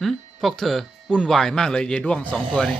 หึพวกเธอวุ่นวายมากเลยยายด้วงสองตัวนี่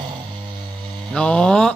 เนาะ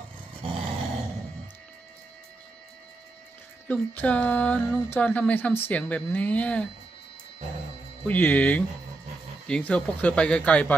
ลุงจอนลุงจอนทำไมทำเสียงแบบเนี้ยผู้หญิง หญิงเธอพวกเธอไปไกลๆไป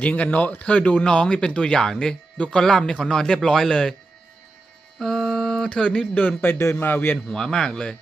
หญิงกับโนะเธอดูน้องนี่เป็นตัวอย่างดิดูกอลัมน์นี่เขานอนเรียบร้อยเลย เออ เธอนี่เดินไปเดินมาเวียนหัวมากเลย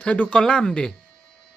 เธอดูกอลัมน์ดิ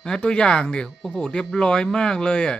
นะตัวอย่างดิโอ้โหเรียบร้อยมากเลยอะ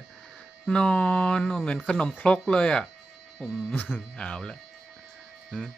นอนเหมือนขนมครกเลยอะผมเอาละอืม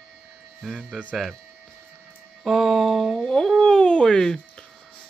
อืมตัวแสบโอ้โอ้ย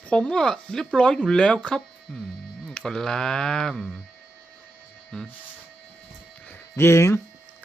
ผมว่าเรียบร้อยอยู่แล้วครับกอลัมน์อืมหญิง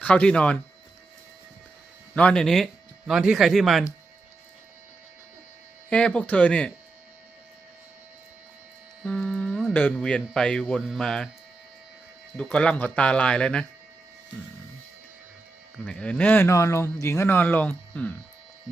เข้าที่นอน นอนเดี๋ยวนี้ นอนที่ใครที่มัน เอ้พวกเธอเนี่ยเดินเวียนไปวนมา ดูกอลัมน์เขาตาลายแล้วนะไหนเออเน้อนอนลง หญิงก็นอนลง อืม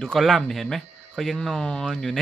ดูกอลัมน์นี่ยเห็นไหมเขายังนอนอยู่ใน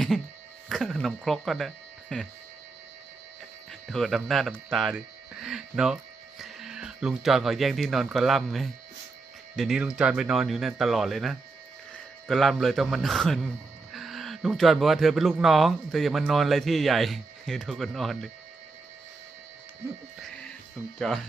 ขนมครกก็ได้โถดำหน้าดำตาดิเนาะลุงจอนขอแย่งที่นอนกอลัมน์ไงเดี๋ยวนี้ลุงจอนไปนอนอยู่นั่นตลอดเลยนะ ก็ล่ำเลยต้องมานอนลุงจอนบอกว่าเธอเป็นลูกน้อง เธออย่ามานอนอะไรที่ใหญ่เธอก็นอนเลยลุงจอน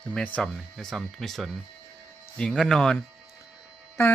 คือแม่ซอมเนี่ยแม่ซอมไม่สน หญิงก็นอน ตา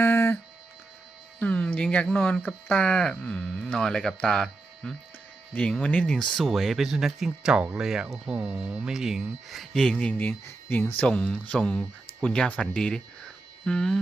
อืม หญิงอยากนอนกับตา อืม นอนอะไรกับตาหึหญิงวันนี้หญิงสวยเป็นสุนัขจิ้งจอกเลยอะโอ้โหไม่หญิงหญิงหญิงหญิงหญิงส่งส่งคุณย่าฝันดีดิ อืม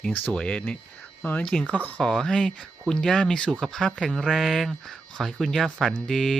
หญิงสวยอันนี้อ๋อหญิงก็ขอให้คุณย่ามีสุขภาพแข็งแรง ขอให้คุณย่าฝันดี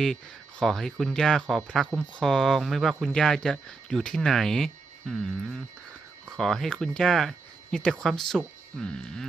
ขอให้คุณย่าขอพระคุ้มครอง ไม่ว่าคุณย่าจะอยู่ที่ไหน อืมขอให้คุณย่ามีแต่ความสุข อื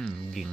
มหญิง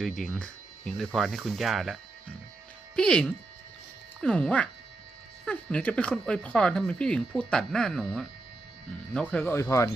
ดูหญิงหญิงเลยพรให้คุณย่าแล้วพี่หญิง หนูอะหนูจะเป็นคนอวยพรทำไมพี่หญิงพูดตัดหน้าหนูอะนกเธอก็อวยพร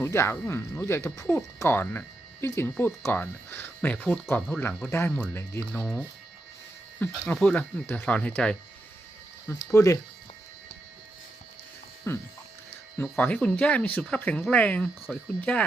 นูอยากหนูอยากจะพูดก่อนน่ะ พี่หญิงพูดก่อนแหม่พูดก่อนพูดหลังก็ได้หมดเลยดีโนมเอาพูดละอืมแต่ถอนหายใจ พูดดิหนูขอให้คุณย่ามีสุขภาพแข็งแรง ขอให้คุณย่า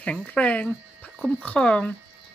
แข็งแรงพระคุ้มครอง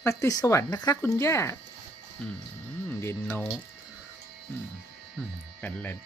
รัติสวรรค์นะคะ คุณย่าเดนโนอืมอืมกันเล่น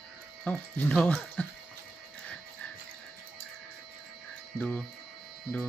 เอ้าโน ดูดู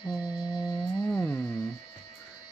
โอ้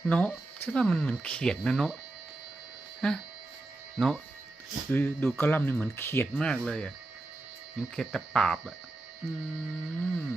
โนะใช่ป่ะมันเหมือนเขียดนะโนะฮะโนะดูดูกระลำนี่เหมือนเขียดมากเลยอะเหมันเขียดตะปาบอะอืม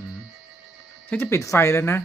ฉันจะปิดไฟแล้วนะ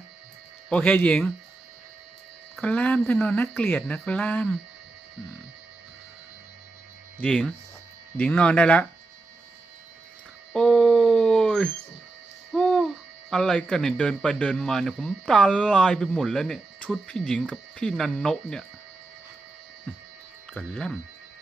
โอเคหญิงกระล่ามเธอนอนน่าเกลียดนะกระล่ามหญิง หญิงนอนได้ละ โอ้ยโอ้ อะไรกันเนี่ยเดินไปเดินมาเนี่ยผมตาลายไปหมดแล้วเนี่ย ชุดพี่หญิงกับพี่นันโนะเนี่ยอืมกระล่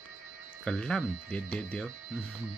ำกระล่ำเดี๋ยวเดี๋ยวเดี๋ยวอืม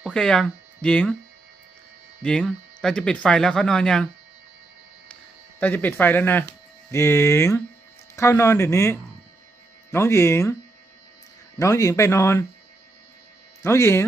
โอเคยังหญิง หญิงตาจะปิดไฟแล้วเขานอนยังตาจะปิดไฟแล้วนะหญิง เข้านอนเดี๋ยวนี้ น้องหญิง น้องหญิงไปนอน น้องหญิง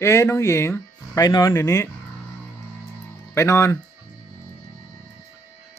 เอ๊ะน้องหญิง ไปนอนเดี๋ยวนี้ ไปนอน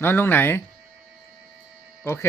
นอนตรงไหน โอเค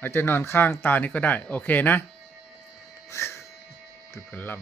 อาจจะนอนข้างตานี่ก็ได้ โอเคนะตุกล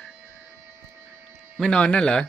ำไม่นอนนั่นเหรอ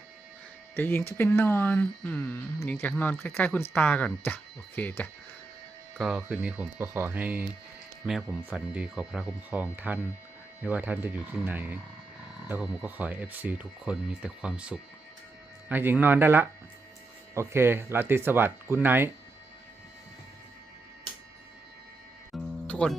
เดี๋ยวหญิงจะไปนอน อืมหญิงจะนอนใกล้ๆคุณตาก่อนจ้ะโอเคจ้ะก็คืนนี้ผมก็ขอให้แม่ผมฝันดีขอพระคุ้มครองท่าน ไม่ว่าท่านจะอยู่ที่ไหน แล้วผมก็ขอให้เอฟซีทุกคนมีแต่ความสุข อะหญิงนอนได้ละ โอเคลาตรีสวัสดิ์กุณไนท์ทุกคน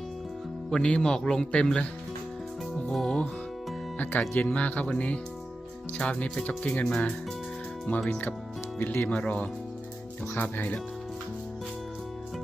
วันนี้หมอกลงเต็มเลย โอ้โห อากาศเย็นมากครับวันนี้ เช้านี้ไปจ็อกกิ้งกันมา มาวินกับวิลลี่มารอ เดี๋ยวข้าไปให้แล้ว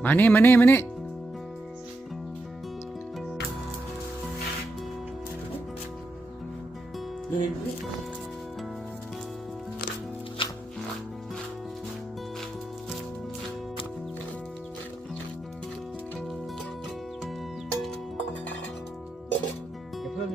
มานี่ มานี่ มานี่นี่นี่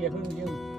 也很有用。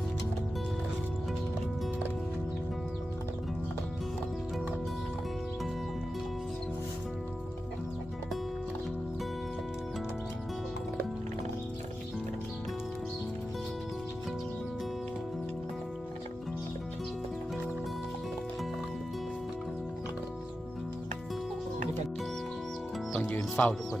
นเฝ้าทุกคน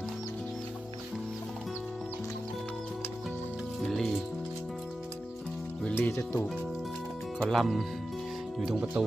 วิลลี่วิลลี่เจะตูเขาล่ำอยู่ตรงประตู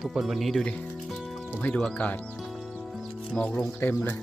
ทุกคนวันนี้ดูดิ ผมให้ดูอากาศหมอกลงเต็มเลย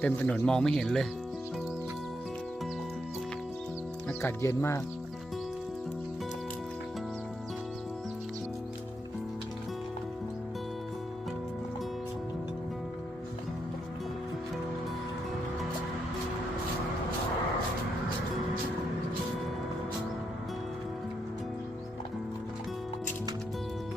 เต็มถนนมองไม่เห็นเลย อากาศเย็นมาก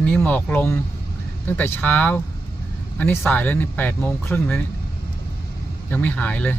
วันนี้หมอกลงตั้งแต่เช้า อันนี้สายแล้วนี่แปดโมงครึ่งแล้วนี่ยังไม่หายเลย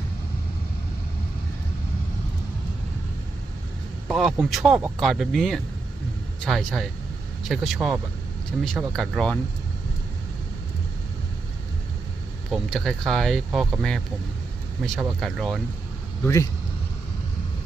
ป้าผมชอบอากาศแบบนี้อะอืมใช่ใช่ฉันก็ชอบอะ ฉันไม่ชอบอากาศร้อน ผมจะคล้าย ๆ พ่อกับแม่ผมไม่ชอบอากาศร้อน ดูดิ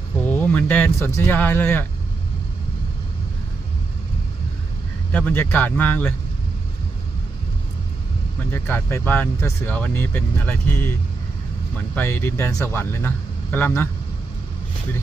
โหเหมือนแดนสนธยาเลยอะ่ะ ได้บรรยากาศมากเลย บรรยากาศไปบ้านเจ้าเสือวันนี้เป็นอะไรที่เหมือนไปดินแดนสวรรค์เลยนะกระลำนะดูดิ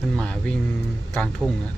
มันหมาวิ่งกลางทุ่งอะ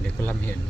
เดี๋ยวก็ลำเห็น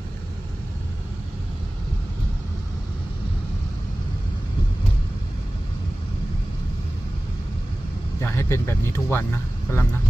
อยากให้เป็นแบบนี้ทุกวันนะก็ลำนะ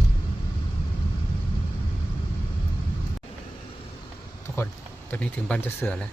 ทุกคนตอนนี้ถึงบ้านจะเสือแล้ว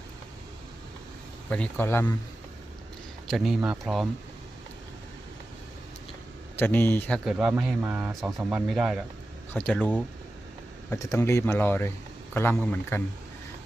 วันนี้กอลัมจอนนี่มาพร้อมจอนนี่ถ้าเกิดว่าไม่ให้มาสองสามวันไม่ได้แล้วเขาจะรู้เขาจะต้องรีบมารอเลยกอลัมก็เหมือนกัน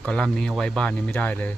กอลัมนี้เอาไว้บ้านนี้ไม่ได้เลย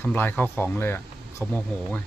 ทำลายข้าวของเลยอะเขาโมโหไง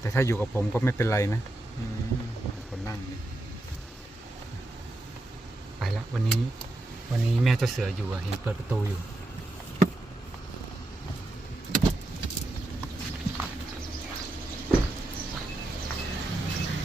แต่ถ้าอยู่กับผมก็ไม่เป็นไรนะ คนนั่งนี่ไปละวันนี้ วันนี้แม่เจะเสืออยู่อะเห็นเปิดประตูอยู่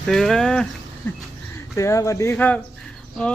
เสือ เสือสวัสดีครับ โอ้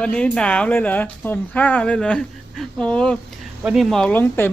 วันนี้หนาวเลยเหรอห่มผ้าเลยเหรอโอ้วันนี้หมอกลงเต็ม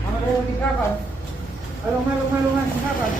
เอามาเลยกินข้าวก่อน เอาลงมาลงมาลงมากินข้าวก่อน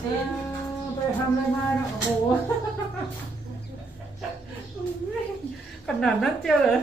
เอาไปทำอะไรมาเนะโอ้โห ข นาดนั้นเจียวเหรอ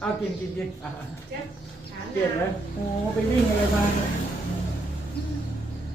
เอากินกินกินอะเจ็บเลยโอ้ไปวิ่งอะไรมาเนี่ย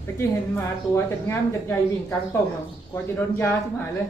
เมื่อกี้เห็นหมาตัวจัดงามจัดใหญ่วิ่งกลางตมอะกว่าจะโดนยาชิบหายเลย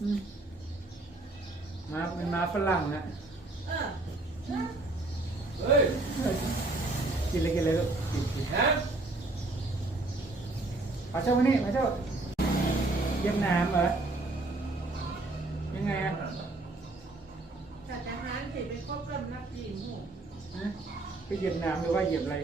อืมมาเป็นหมาฝรั่งนะเฮ้ยกินเลยกินเลยลูกกินกินนะมาเจ้ามานี่มาเจ้าเยี่ยมน้ำเหรอยัง ไงอะจัดอาหารเสร็จไปครบกำนับจีนหูฮะไปเหยียบน้ำหรือว่าเหยียบอะไร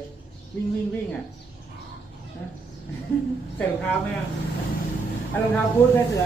วิ่งวิ่งวิ่งอะฮะใส่รองเท้าไหมอะเอารองเท้าบูทได้เสือ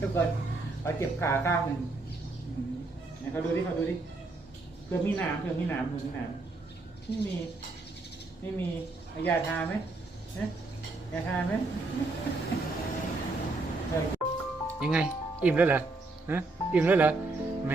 ทุกคนเอาเจ็บขาข้างหนึ่งอืมไหนเขาดูดิเขาดูดิเผื่อมีหนามเผื่อมีหนามเผื่อมีหนามไม่มีไม่มีเอายาทาไหมฮะยาทาไหมเออ ยังไง อิ่มแล้วเหรอฮะอิ่มแล้วเหรอแหม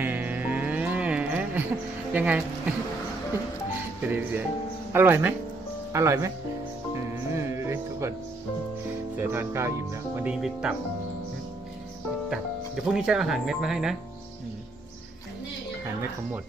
ยังไงเดี๋ยวเดี๋ยวอร่อยไหมอร่อยไหมเออดูดิทุกคนเสือทานข้าวอิ่มแล้ววันนี้มีตับมีตับ เดี๋ยวพรุ่งนี้จะเอาอาหารเม็ดมาให้นะอืมนี่อาหารเม็ดเขาหมด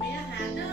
มีอาหารเนอะ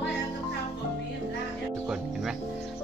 ไว้เอากับข้าวกล่องนี้ละเนี่ยทุกคนเห็นไหม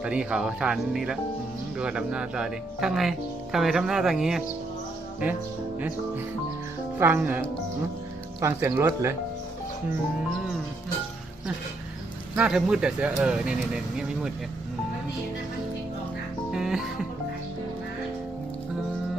ตอนนี้เขาทานนี่แล้วอืม ดูเขาทำหน้าตาดิทำไงทำไมทำหน้าตาอย่างงี้เอ๊ะเอ๊ะฟังเหรอฟังเสียงรถเลยอืมหน้าเธอมืดแต่เสือเออเนี่ยเนี่ยเนี่ยไม่มืดเนี่ยอืมอันนี้นะมันออกนะเออคนไหนเดินมาอื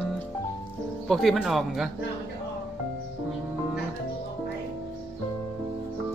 มปกติมันออกเหมือนกันเราจะ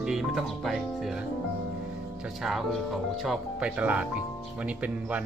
ดีไม่ต้องออกไปเสือเช้าๆคือเขาชอบไปตลาดไงวันนี้เป็นวัน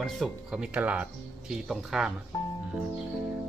วันศุกร์เขามีตลาดที่ตรงข้ามอะอืม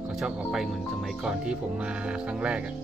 เขาชอบออกไปเหมือนสมัยก่อนที่ผมมาครั้งแรกอะ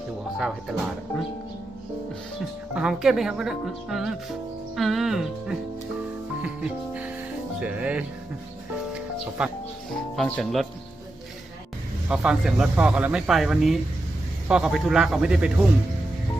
ที่ผมเอาข้าวให้ตลาดอะอืมมาหอมแก้มไหมครับก็ได้อืมอืมอืมเสือเอ้ยเขาฟังฟังเสียงรถเขาฟังเสียงรถพ่อเขาแล้วไม่ไปวันนี้ พ่อเขาไปธุระเขาไม่ได้ไปทุ่ง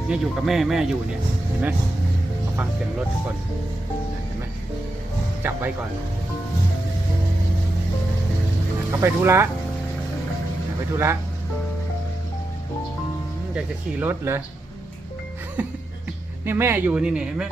เนี่ยอยู่กับแม่แม่อยู่เนี่ยเห็นไหมเขาฟังเสียงรถทุกคนเห็นไหมจับไว้ก่อน เขาไปธุระไปธุระอืมอยากจะขี่รถเลยนี่แม่อยู่นี่เนี่ยเห็นไหม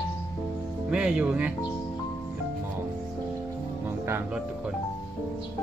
แม่อยู่ไง มอง มองตามรถทุกคน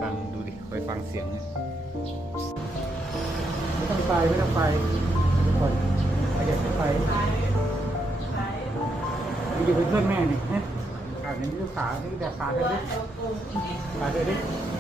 ฟังดูดิคอยฟังเสียงนะไม่ต้องไปไม่ต้องไปทุกคนอยากจะไปไปไปไปอยู่เป็นเพื่อนแม่นี่ฮะขาดนี้ลูกขาที่แต่ขาเธอตัวดิเอาตรงนี้ขาเธอดิว่าเนี่ย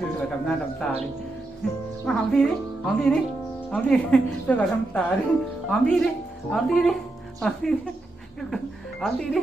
ดูเธอทำหน้าทำตาดิ มาหอมทีดิหอมทีดิหอมทีเธอก็ทำตาดิหอมทีดิหอมทีดิหอมทีดิหอมทีดิ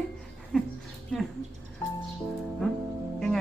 ยังไง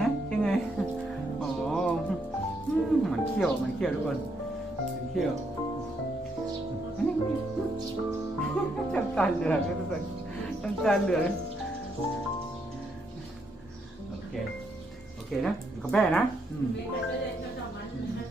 ฮะยังไงโอ้โหอืมมันเขี้ยวมันเขี้ยวทุกคนมันเขี้ยวจำตาเลืองทุกคน จำตาเหลืองโอเค โอเคนะอยู่กับแม่นะอืมมีแต่จะได้จะต้องมันนะ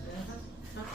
เนาะ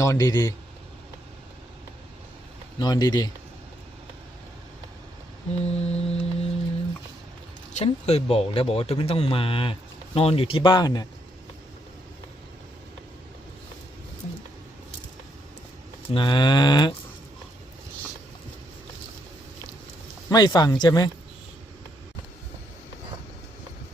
นอนดี ๆ นอนดี ๆ อืม ฉันเคยบอกแล้วบอกว่าเธอไม่ต้องมา นอนอยู่ที่บ้านน่ะนะไม่ฟังใช่ไหม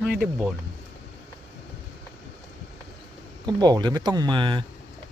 ไม่ได้บ่นก็บอกเลยไม่ต้องมา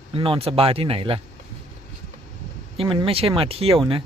มันนอนสบายที่ไหนล่ะ นี่มันไม่ใช่มาเที่ยวนะ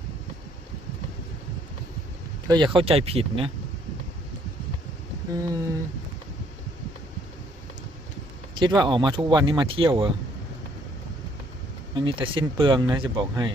ธออย่าเข้าใจผิดนะคิดว่าออกมาทุกวันนี้มาเที่ยวเหรอมันมีแต่สิ้นเปลืองนะจะบอกให้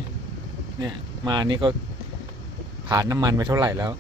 เนี่ย มานี่ก็ผ่านน้ำมันไปเท่าไหร่แล้ว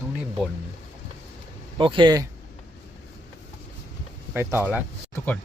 ต้องได้บ่นโอเค ไปต่อแล้ว ทุกคน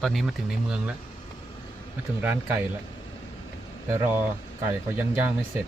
ตอนนี้มาถึงในเมืองแล้ว มาถึงร้านไก่แล้ว แต่รอไก่เขาย่างย่างไม่เสร็จ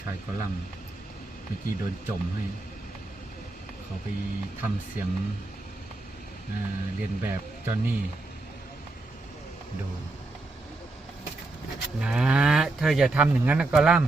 ชายฝรั่งเมื่อกี้โดนจมให้ เขาไปทำเสียงเเรียนแบบจอนนี่ ดูนะเธออย่าทำอย่างนั้นนะกอลัม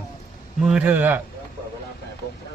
มือเธออะเปิดเวลาแปดโมงเช้า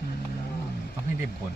อืมต้องให้ได้บท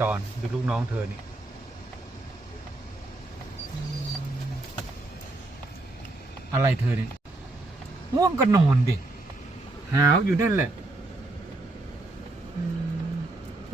จอนดูลูกน้องเธอนี่อืมอะไรเธอนี่ง่วงก็นอนดิหาวอยู่นั่นแหละ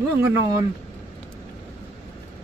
ง่วงก็นอน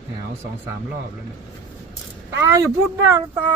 หาวสองสามรอบแล้วเนี่ยตาอย่าพูดมากนะตา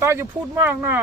ตาอย่าพูดมากนะ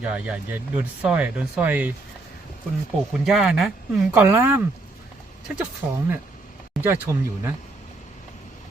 อย่าอย่าอย่าโดนสร้อยโดนสร้อย คุณปู่คุณย่านะอืมก่อนล่าม ฉันจะฟ้องเนี่ยคุณย่าชมอยู่นะ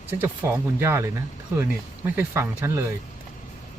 ฉันจะฟ้องคุณย่าเลยนะ เธอเนี่ยไม่เคยฟังฉันเลย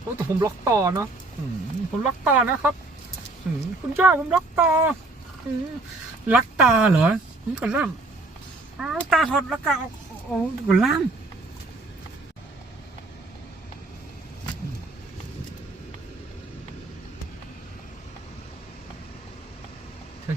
โอ้แต่ผมล็อกต่อเนาะอืมผมล็อกตานะครับอืมคุณย่าผมล็อกตาอืมรักตาเหรออืมก่อนล่ามเอาตาถอดแล้วกาเอาเอาก่อนล่าม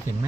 เห็นไหม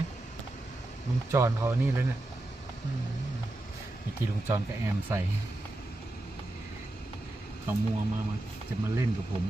ลุงจอนเขานี่แล้วเนี่ยอืมเมื่อกี้ลุงจอนก็แอมใส่เขามัวมามาจะมาเล่นกับผม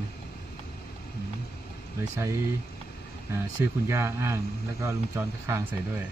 เลยใช้ชื่อคุณย่าอ้าง แล้วก็ลุงจอนก็คางใส่ด้วย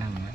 นั่งไว้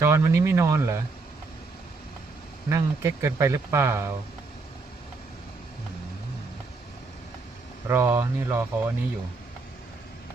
จอนวันนี้ไม่นอนเหรอ นั่งเก๊กเกินไปหรือเปล่า รอ นี่รอเขาอันนี้อยู่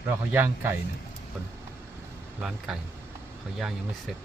เราเขาย่างไก่เนี่ยคนร้านไก่เขาย่างยังไม่เสร็จ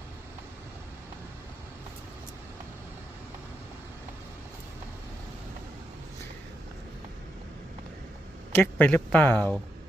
เก๊กไปหรือเปล่า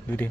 ดูดิ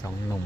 สองหนุ่ม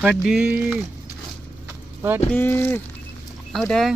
สวัสดีสวัสดี เอาแดง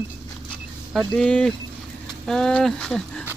สวัสดีเออ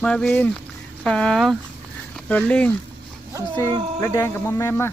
มาวินขาวโรลลิงดูสิแล้วแดงกับมอมแมมมา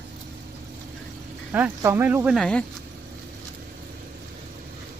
ฮะสองแม่ลูกไปไหน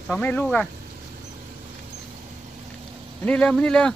สองแม่ลูกอะอันนี้เร็วมานี่เร็ว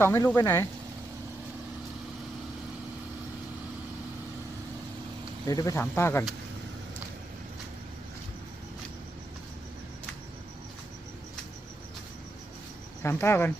สองแม่ลูกไปไหน เดี๋ยวไปถามป้าก่อนถามป้าก่อน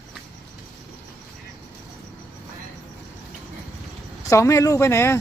สองแม่ลูกไปไหนอะ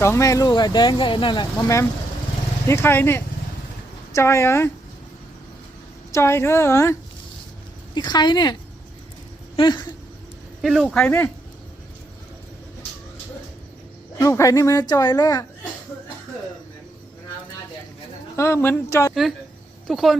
สองแม่ลูกอะแดงกับไอ้นั่นแหละมอมแมมนี่ใครเนี่ยจอยเหรอจอยเธอเหรอนี่ใครเนี่ยนี่ลูกใครเนี่ย ลูกใครนี่มันจอยเลยอะเออเหมือนจอยเอ๊ะทุกคน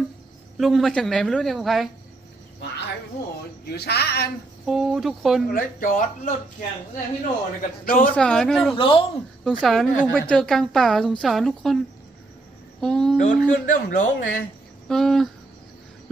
ลุงมาจากไหนไม่รู้เนี่ยของใครหมาไอ้โหอยู่ช้าอันโอ้ทุกคนแล้วจอดรถแข่งเนี่ยพี่โน่เนี่ยก็โดสงดสารนะเริ่มลงสงสารลุงไปเจอกลางป่าสงสารทุกคนโอ้โดดขึ้นเริ่มลงไงเออ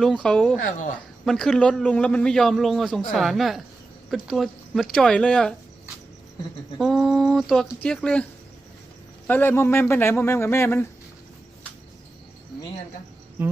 ลุงเขาแค่เขาอะมันขึ้นรถลุงแล้วมันไม่ยอมลงอะสงสารน่ะ เป็นตัวมันจ่อยเลยอะ โอ้ตัวกระเจี๊ยกเลยอะไรมอมแมมไปไหนมอมแมมกับแม่มัน มีเห็นกัน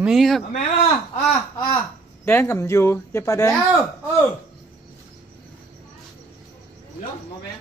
มีครับเอาแม่มาอะอะแดงกับอยู่เยาปลาแดเดี๋งยวเออเดี๋ยวมาแม่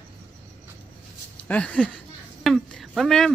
มอมแมม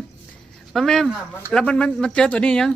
มอมแมมแล้วมันมันมันเจอตัวนี้ยัง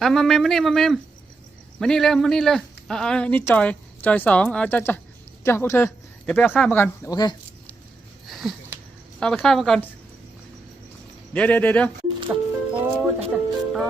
อะมอมแมมมานี่มอมแมมมานี่เลยมานี่เลยอะอะนี่จอยจอยสองอะจ้าจ้าจ้าพวกเธอเดี๋ยวไปเอาข้าวมากันโอเค เอาไปข้าวมาก่อน เดี๋ยวเดี๋ยวเดี๋ยวเดี๋ยวโอ้จ้าจ้าเอา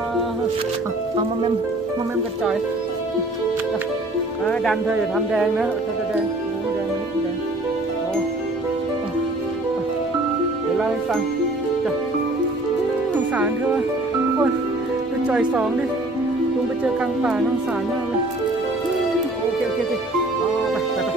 เอาเอามาเมมมาเมมกระจอยเออดันเธออย่าทำแดงนะเธอจะแดงโอ้แดงแดงโอ้เดี๋ยวเล่าให้ฟังจ้ะสงสารเธอทุกคนไปจอยสองดิลุงไปเจอกลางป่าน่าสงสารมากเลยโอเคโอเคโอเคอ๋อไปไปไป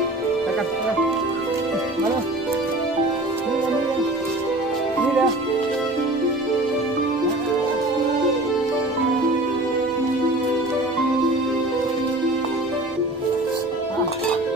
ไปกันเออมาเลย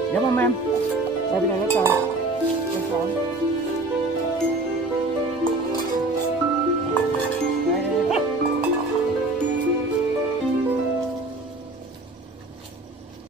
เดี๋ยวมาแมมไปไปไหนแล้วจอยไปสอน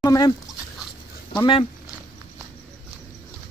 มาแมมมาแมม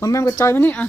มาแม่มกระจอยมานี่อะ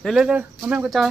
เร็วเร็วมาแม่มกระจอย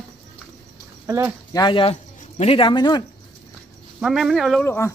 เอาเลยอยาอยามานี่ดำไปนู่นมาแม่มมานี่เอาลูกลูกอะ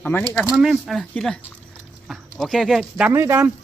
เอามานี่อะมาแม่มอะไรกินเลยอะโอเคโอเคดำมานี่ดำ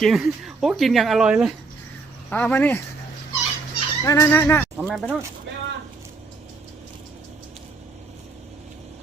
กินโอ้กินอย่างอร่อยเลยเอามานี่น่าน่าน่าน่ามาแม่ไปนู่น แม่มา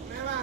แม่มา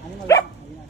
อันนี้มาเลยอันนี้มา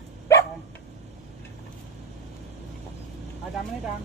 เอา ดำไม่ด้ดำ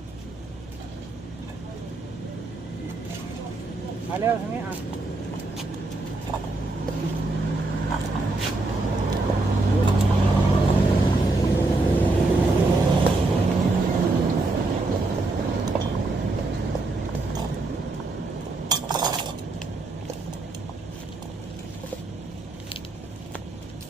มาเร็วทางนี้อะ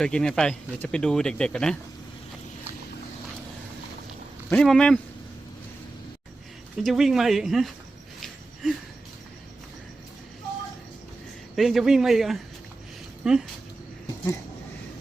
เคยกินกันไป เดี๋ยวจะไปดูเด็กๆกันนะมานี่มาแมมยังจะวิ่งมาอีกฮะเดี๋ยวยังจะวิ่งมาอีกอะฮะ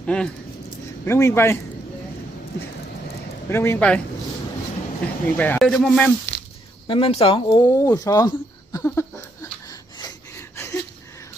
อะไม่ต้องวิ่งไปไม่ต้องวิ่งไปวิ่งไปอะเดี๋ยวเดี๋ยวมาแมมแมมแมมสองโอ้สอง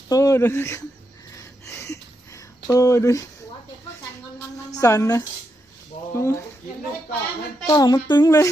โอ้ดูโอ้ดู สั่นนะกินลูกกอกมันกล้องมันตึงเลย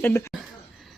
เห็นดู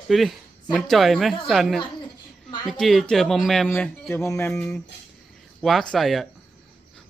ดูดิเหมือนจ่อยไหมสั่นเนี่ยเมื่อกี้เจอมอมแมมไงเจอมอมแมมวากใส่อะ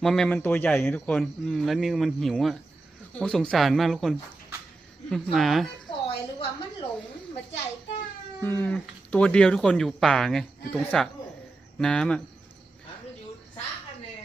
มอมแมมมันตัวใหญ่ไงทุกคนอืมแล้วนี่มันหิวอะโอ้สงสารมากทุกคนอืมหมาปล่อยหรือว่ามันหลงมาใจกล้าอืมตัวเดียวทุกคนอยู่ป่าไงอยู่ตรงสระน้ำอะมันอยู่ซ่าอันแน่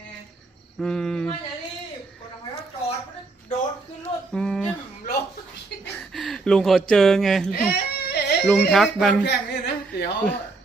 อืม อืมจิ้มลงลุงขอเจอไงลุงทักมันแข่งนี่นะเดี๋ยว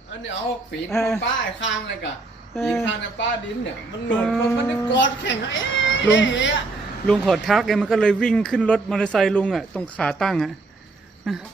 อันนี้เอาฝีนเออป้ายข้างเลยกะเออยิงข้างในป้าดินเนี่ยมันหล่นเออมันได้กอดแข่งเอ๊ะลุงเอ๊ะลุงขอทักไงมันก็เลยวิ่งขึ้นรถมอเตอร์ไซค์ลุงอะตรงขาตั้งอะ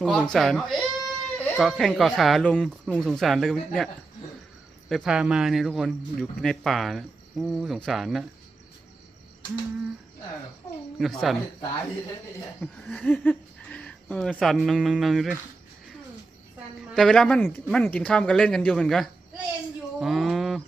ลุงสงสารกอดแข่งเอ๊ะเกาะแข้งเกาะขาลุงลุงสงสารเลยเนี่ยไปพามาเนี่ยทุกคนอยู่ในป่านะโอ้สงสารนะ เออเนอะสั่นตายแล้วเนี่ยเออสั่นนังนังนังด้วยสั่นมาแต่เวลามันมันกินข้าวมันก็เล่นกันอยู่เหมือนกันเล่นอยู่อ๋อ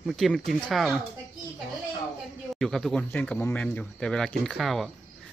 เมื่อกี้มันกินข้าวอะตะกี้กันเล่นกันอยู่อยู่ครับทุกคนเล่นกับมอมแมมอยู่ แต่เวลากินข้าวอะ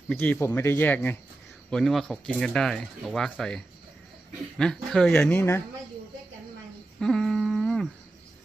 เมื่อกี้ผมไม่ได้แยกไงผมนึกว่าเขากินกันได้เขาวากใส่นะเธออย่านี่นะมาอยู่ด้วยกันใหม่อืม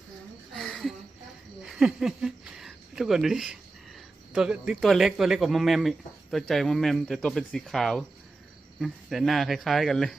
หอมใครหอมกับอยู่ทุกคนดูดิ ตัวนี่ตัวเล็กตัวเล็กกว่ามอมแมมอีกตัวใจมอมแมม แต่ตัวเป็นสีขาวอืมแต่หน้าคล้าย ๆ กันเลย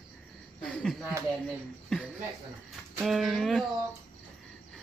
หน้าแดงหนึ่งเดี๋ยวแม่กันเอหางอดอก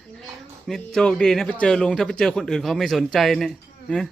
อีแม่มนี่โชคดีนะไปเจอลุงถ้าไปเจอคนอื่นเขาไม่สนใจเนี่ยนะ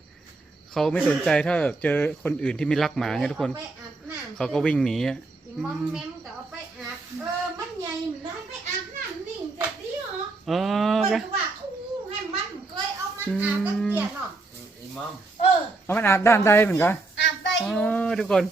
เขาไม่สนใจถ้าแบบเจอคนอื่นที่ไม่รักหมาไงทุกคนเอาไปอาบน้ำเขาก็วิ่งหนีอะอีมอมแมมก็เอาไปอาบเออมันใหญ่มันได้ไปอาบน้ำนิ่งเสร็จดิเหรออ๋อเพิ่นะนว่าอู้ให้มันเคยเอามันอาบกับเตียนเนาะอี มอมเออเอามันอาบด้านใดเหมือนกันอาบได้อ๋ออยู่ทุกคน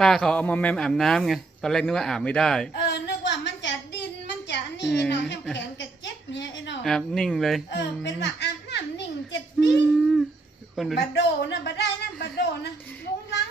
ป้าเขาเอามอมแมมอาบน้ำไงตอนแรกนึกว่าอาบไม่ได้ เออนึกว่ามันจะดินมันจะอันนี่อืมไอ้น้องแข็งๆกับเจ็บเนี่ยไอ้น้องอาบนิ่งเลยเออเป็นว่าอาบน้ำนิ่งเจ็บอืดิมทุกคนดูบาดิโดนะบาได้นะบาโดนะลุงลัง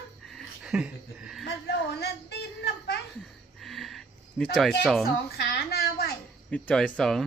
บาโดนะดินลงไปนี่จ่อยสองเาแก้สองขาหน้าไหวนี่จ่อยสอง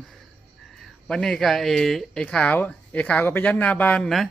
วันนี้ก็ไอไอขาวไอขาวก็ไปยันหน้าบ้านนะ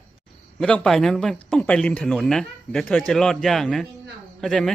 ไม่ต้องไปนะต้องต้องไปริมถนนนะ เดี๋ยวเธอจะรอดยากนะมีเหนาเข้าใจไหม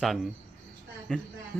สั่นตาปีบาน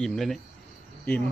อิ่มเลยเนี่ย อิ่ม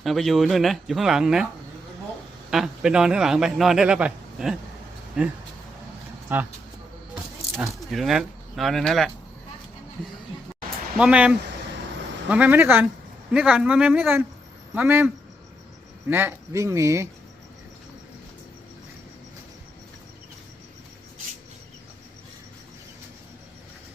เอาไปอยู่นู่นนะ อยู่ข้างหลังนะ อะ ไปนอนข้างหลังไป นอนได้แล้วไปอะอะอะอะอยู่ตรงนั้น นอนตรงนั้นแหละมอมแมมมอมแมมมานี่ก่อน นี่ก่อนมอมแมมนี่ก่อนมอมแมมแนะวิ่งหนี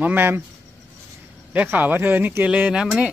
มอมแมมได้ข่าวว่าเธอนี่เกเรนะมานี่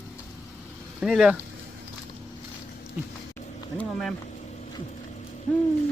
มานี่เร็วมานี่มอมแมม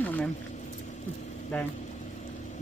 มอมแมมแดง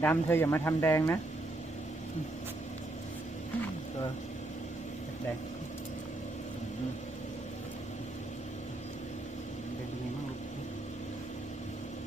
ดำเธออย่ามาทำแดงนะตัวแดงเป็นยังไงบ้างลูก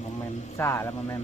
มอมแมมซ่าแล้วมอมแมม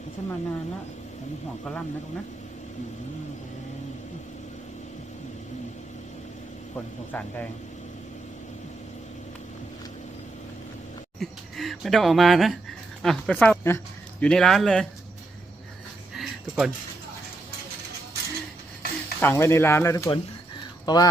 ไม่ใช่มานานแล้วแต่มีห่วงกระล่ำนะลูกนะ คนสงสารแดง ไม่ต้องออกมานะ อะ ไปเฝ้านะ อยู่ในร้านเลย ทุกคนสั่งไว้ในร้านแล้วทุกคน เพราะว่า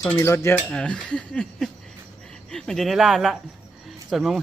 ช่วงนี้รถเยอะอมันอยู่ในร้านละ ส่วนมง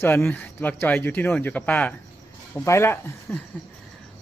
ส่วนบักจอยอยู่ที่โน่นอยู่กับป้า ผมไปละ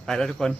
ไปแล้วทุกคน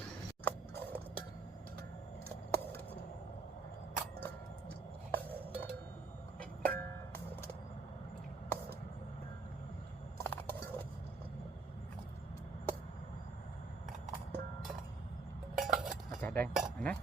โอเคแดงอันนะ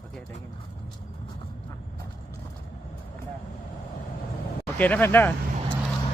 โอเคแดงกินอะแพนด้าโอเค นะแพนด้า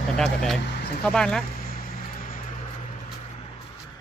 แพนด้ากับแดงฉันเข้าบ้านแล้ว